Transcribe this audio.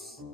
Adiós.